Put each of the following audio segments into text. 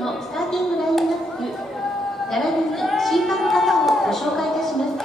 のスターティングラインナップ並びに審判の方をご紹介いたします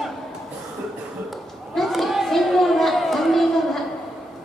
まず先攻は三塁側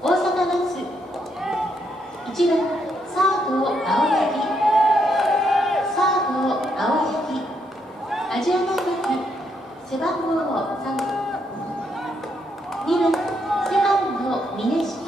大阪ガス1番サード青柳サード青柳。アジア大学。背番号3 2番セカンド峰下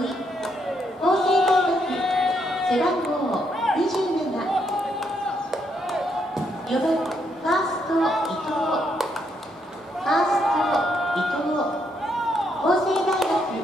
法政大学背番号27 4番ファースト伊藤ファースト伊藤法政大学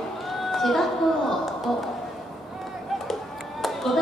背番号55番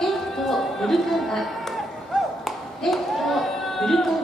レフト古川レフト古川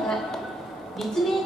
立命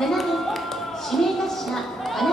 7番指名打者花月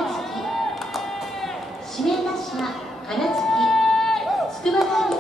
指名打者花月筑波大学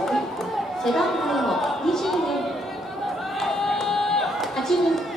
背番号20 8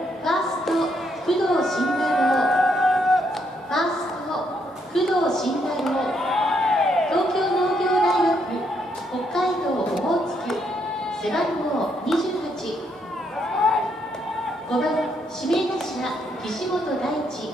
岸本大地。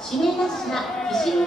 指名打者岸本。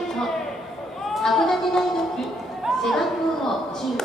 函館大学背番号10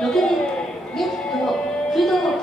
6番レフト工藤。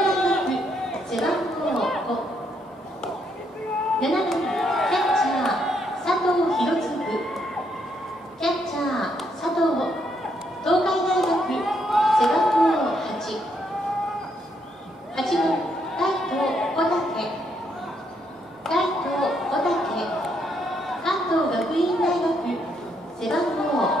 背番号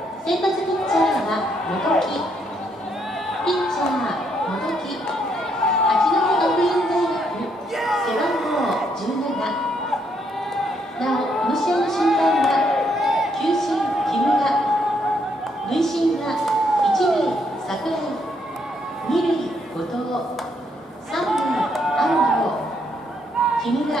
木村、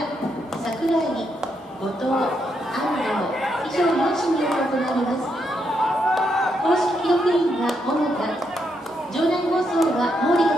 桜井、後藤、安藤、以上4組によとなります。公式記録員は尾形、場内放送は毛利